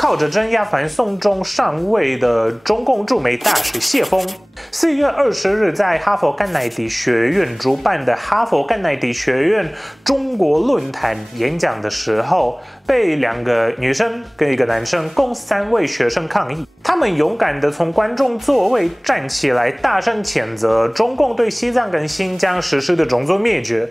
靠着镇压反送中上位的中共驻美大使谢峰，四月二十日在哈佛甘乃迪学院主办的哈佛甘乃迪学院中国论坛演讲的时候，被两个女生跟一个男生共三位学生抗议。他们勇敢地从观众座位站起来，大声谴责中共对西藏跟新疆实施的种族灭绝，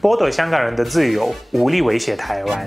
剥夺香港人的自由，武力威胁台湾。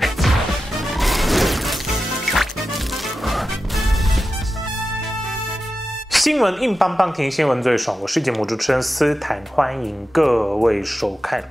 新闻硬邦邦，听新闻最爽。我是节目主持人斯坦，欢迎各位收看。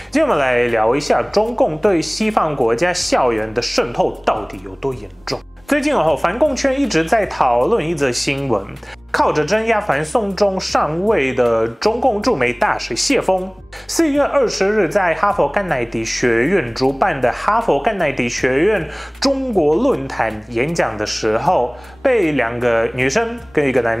今天我们来聊一下中共对西方国家校园的渗透到底有多严重。最近哦，反共圈一直在讨论一则新闻。靠着镇压反送中上位的中共驻美大使谢峰，四月二十日在哈佛甘乃迪学院主办的哈佛甘乃迪学院中国论坛演讲的时候，被两个女生跟一个男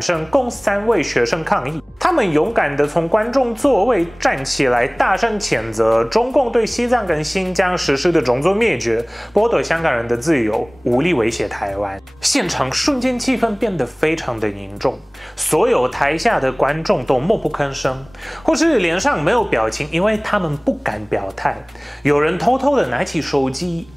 生共三位学生抗议。他们勇敢地从观众座位站起来，大声谴责中共对西藏跟新疆实施的种族灭绝，剥夺香港人的自由，武力威胁台湾。现场瞬间气氛变得非常的凝重。所有台下的观众都默不吭声，或是脸上没有表情，因为他们不敢表态。有人偷偷的拿起手机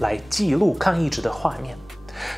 来记录抗议者的画面。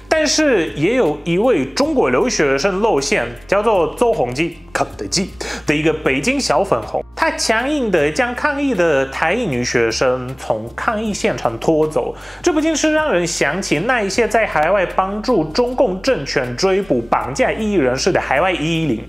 但是也有一位中国留学生露馅，叫做周鸿基（肯德基）的一个北京小粉红，他强硬的将抗议的台裔女学生从抗议现场拖走，这不禁是让人想起那一些在海外帮助中共政权追捕、绑架异议人士的海外一零。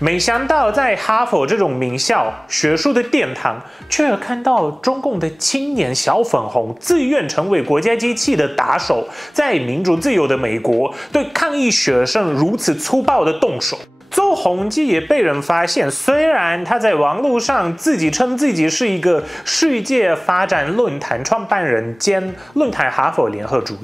没想到在哈佛这种名校、学术的殿堂，却看到中共的青年小粉红自愿成为国家机器的打手，在民主自由。有的美国对抗议学生如此粗暴的动手，周鸿基也被人发现。虽然他在网络上自己称自己是一个世界发展论坛创办人兼论坛哈佛联合主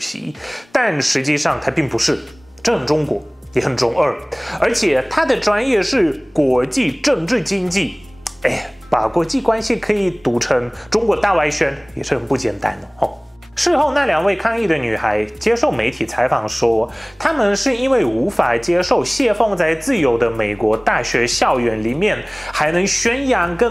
席，但实际上他并不是。这很中国，也很中二，而且他的专业是国际政治经济。哎，把国际关系可以读成中国大外宣，也是很不简单的哦。事后，那两位抗议的女孩接受媒体采访说，她们是因为无法接受谢凤在自由的美国大学校园里面还能宣扬跟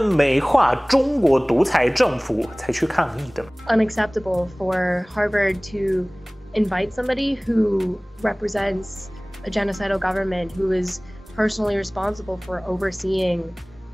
美化中国独裁政府，才去抗议的。Unacceptable for Harvard to invite somebody who represents a genocidal government who is personally responsible for overseeing.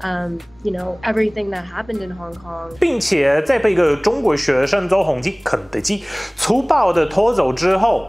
Um, you know everything that happened in Hong Kong，并且在被一个中国学生周鸿基肯德基粗暴的拖走之后。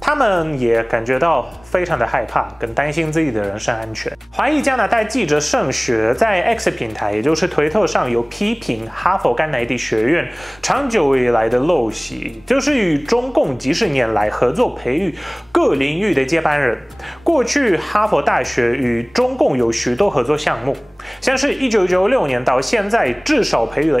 他们也感觉到非常的害怕，跟担心自己的人身安全。华裔加拿大记者盛学在 X 平台，也就是推特上有批评哈佛甘乃迪学院长久以来的陋习，就是与中共几十年来合作培育各领域的接班人。过去哈佛大学与中共有许多合作项目，像是一九九六年到现在，至少培育了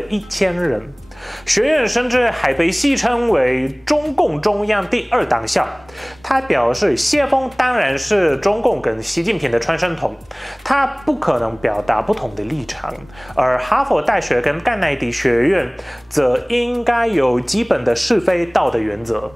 一千人。学院甚至还被戏称为中共中央第二党校。他表示，谢峰当然是中共跟习近平的传声筒，他不可能表达不同的立场。而哈佛大学跟甘乃迪学院则应该有基本的是非道德原则。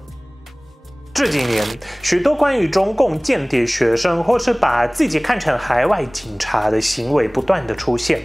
这几年，许多关于中共间谍学生或是把自己看成海外警察的行为不断的出现。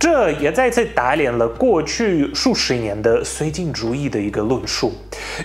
这也再次打脸了过去数十年的绥靖主义的一个论述，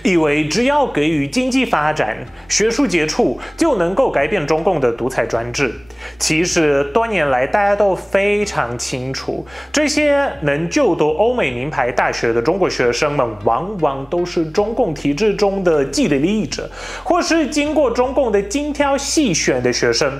以为只要给予经济发展、学术接触，就能够改变中共的独裁专制。其实多年来，大家都非常清楚，这些能就读欧美名牌大学的中国学生们，往往都是中共体制中的既得利益者，或是经过中共的精挑细选的学生。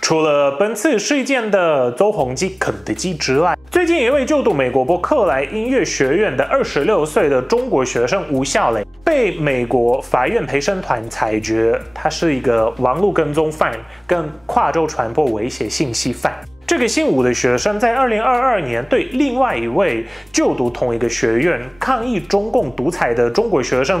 除了本次事件的周鸿基、肯德基之外，最近一位就读美国伯克莱音乐学院的二十六岁的中国学生吴孝磊，被美国法院陪审团裁决，他是一个网络跟踪犯跟跨州传播威胁信息犯。这个姓吴的学生在二零二二年对另外一位就读同一个学院、抗议中共独裁的中国学生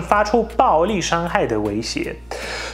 发出暴力伤害的威胁，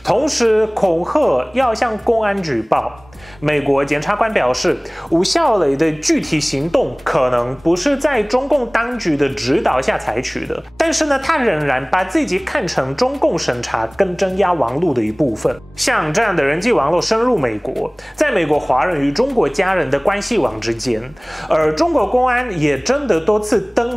同时恐吓要向公安举报。美国检察官表示，吴孝磊的具体行动可能不是在中共当局的指导下采取的，但是呢，他仍然把自己看成中共审查跟镇压网络的一部分。像这样的人际网络深入美国，在美国华人与中国家人的关系网之间，而中国公安也真的多次登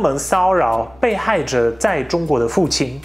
门骚扰被害者在中国的父亲。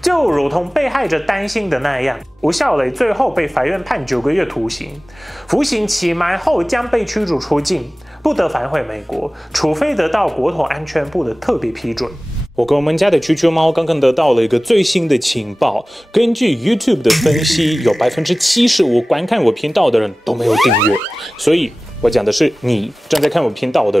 就如同被害者担心的那样，吴孝磊最后被法院判九个月徒刑，服刑期满后将被驱逐出境，不得返回美国，除非得到国土安全部的特别批准。我跟我们家的球球猫刚刚得到了一个最新的情报，根据 YouTube 的分析，有百分之七十五观看我频道的人都没有订阅，所以。我讲的是你正在看我频道的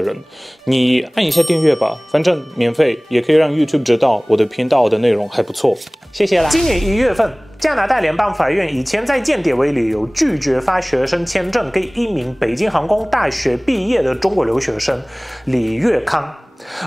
人，你按一下订阅吧，反正免费，也可以让 YouTube 知道我的频道的内容还不错。谢谢啦。今年一月份，加拿大联邦法院以前在间谍为理由，拒绝发学生签证给一名北京航空大学毕业的中国留学生李月康，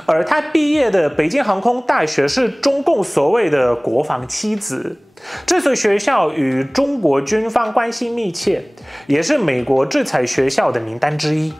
而他毕业的北京航空大学是中共所谓的国防七子。这所学校与中国军方关系密切，也是美国制裁学校的名单之一。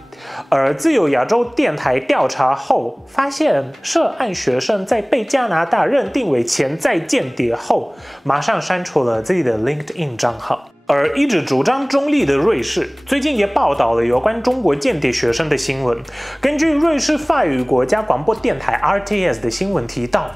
而自由亚洲电台调查后发现，涉案学生在被加拿大认定为潜在间谍后，马上删除了自己的 LinkedIn 账号。而一直主张中立的瑞士，最近也报道了有关中国间谍学生的新闻。根据瑞士法语国家广播电台 RTS 的新闻提到，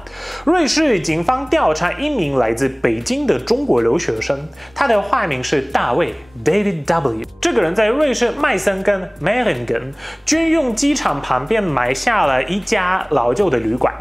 瑞士警方调查一名来自北京的中国留学生，他的化名是大卫 David W。这个人在瑞士麦森根 Meringen 军用机场旁边买下了一家老旧的旅馆，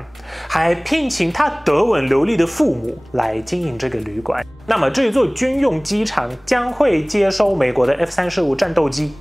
还聘请他德文流利的父母来经营这个旅馆。那么这座军用机场将会接收美国的 F 三十五战斗机，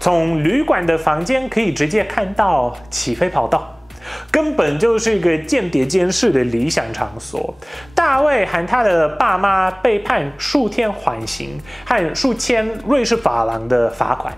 从旅馆的房间可以直接看到起飞跑道，根本就是一个间谍监视的理想场所。大卫和他的爸妈被判数天缓刑和数千瑞士法郎的罚款，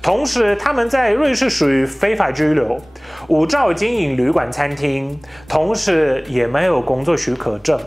同时他们在瑞士属于非法居留，无照经营旅馆餐厅，同时也没有工作许可证。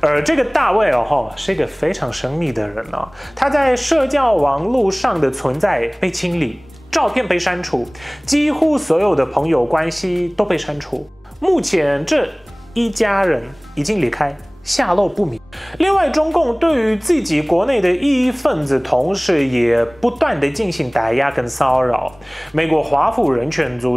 而这个大卫哦是一个非常神秘的人哦，他在社交网络上的存在被清理，照片被删除，几乎所有的朋友关系都被删除。目前这一家人已经离开，下落不明。另外，中共对于自己国内的异议分子，同时也不断的进行打压跟骚扰。美国华府人权组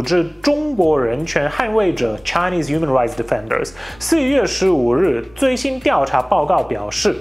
织中国人权捍卫者 （Chinese Human Rights Defenders） 四月十五日最新调查报告表示，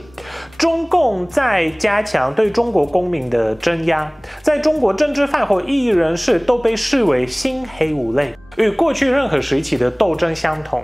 中共在加强对中国公民的镇压，在中国政治犯或异议人士都被视为新黑五类。与过去任何时期的斗争相同，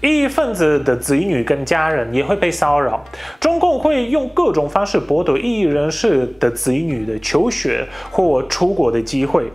异议分子的子女跟家人也会被骚扰。中共会用各种方式剥夺异议人士的子女的求学或出国的机会，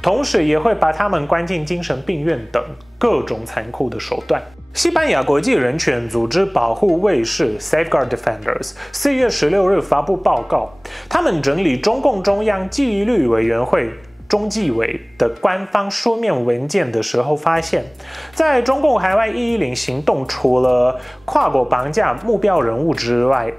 同时也会把他们关进精神病院等各种残酷的手段。西班牙国际人权组织保护卫士 （Safeguard Defenders） 四月十六日发布报告，他们整理中共中央纪律委员会。中纪委的官方书面文件的时候，发现，在中共海外一一零行动，除了跨国绑架目标人物之外，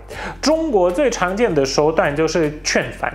中国最常见的手段就是劝返，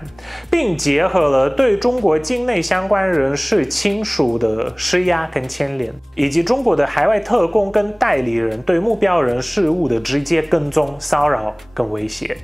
并结合了对中国境内相关人士亲属的施压跟牵连，以及中国的海外特工跟代理人对目标人事物的直接跟踪、骚扰跟威胁。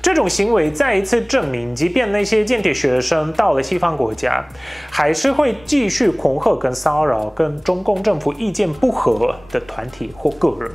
这种行为再一次证明，即便那些间谍学生到了西方国家。还是会继续恐吓跟骚扰跟中共政府意见不合的团体或个人。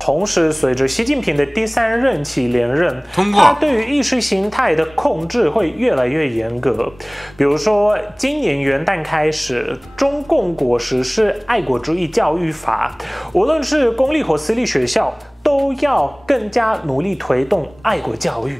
同时，随着习近平的第三任期连任，通他对于意识形态的控制会越来越严格。比如说，今年元旦开始，中共国实施爱国主义教育法，无论是公立或私立学校，都要更加努力推动爱国教育。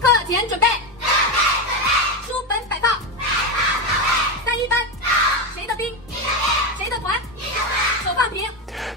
课前准备。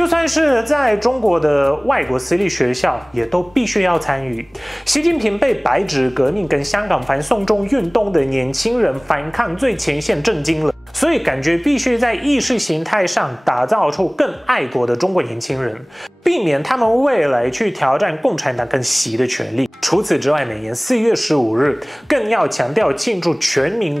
就算是在中国的外国私立学校，也都必须要参与。习近平被白纸革命跟香港反送中运动的年轻人反抗最前线震惊了，所以感觉必须在意识形态上打造出更爱国的中国年轻人。避免他们未来去挑战共产党跟习的权利。除此之外，每年四月十五日更要强调庆祝全民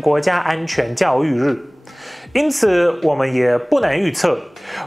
国家安全教育日。因此，我们也不难预测，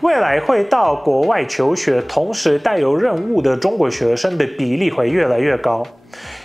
未来会到国外求学，同时带有任务的中国学生的比例会越来越高。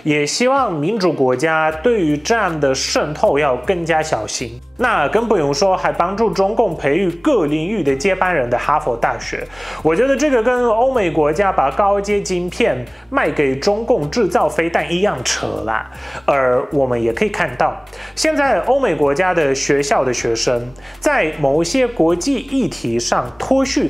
也希望民主国家对于这样的渗透要更加小心。那更不用说，还帮助中共培育各领域的接班人的哈佛大学，我觉得这个跟欧美国家把高阶晶片卖给中共制造飞弹一样扯啦。而我们也可以看到，现在欧美国家的学校的学生在某些国际议题上脱序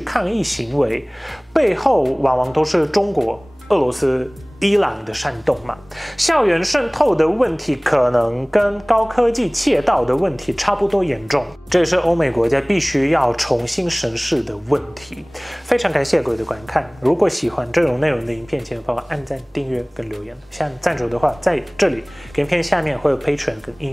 抗议行为，背后往往都是中国、俄罗斯。伊朗的煽动嘛，校园渗透的问题可能跟高科技窃盗的问题差不多严重，这也是欧美国家必须要重新审视的问题。非常感谢各位的观看，如果喜欢这种内容的影片，请帮我按赞、订阅跟留言。像赞助的话，在这里影片下面会有 Patreon 跟音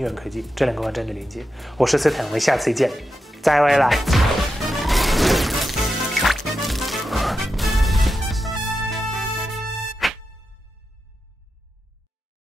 源科技这两个网站的链接。我是斯坦，我们下次见，再会啦。